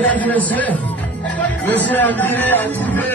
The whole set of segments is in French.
mesdames et messieurs. Monsieur André a trouvé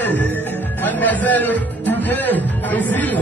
Mademoiselle Touquet, Brésil.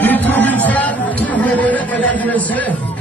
Il trouve une femme, trouve le bonheur, mesdames.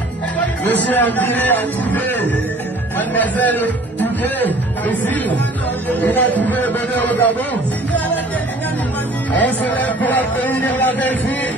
Monsieur André a trouvé Mademoiselle Touquet, Brésil. Il a trouvé le bonheur au Gabon. On se lève pour accueillir la belle fille.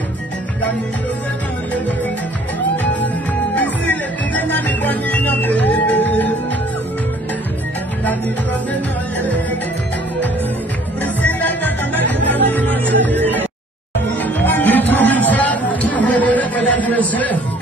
Il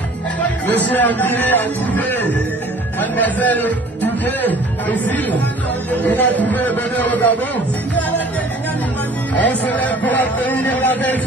Monsieur André a trouvé Mademoiselle Touquet, Brésil. Il a trouvé le bonheur au Gabon. On se lève pour accueillir la belle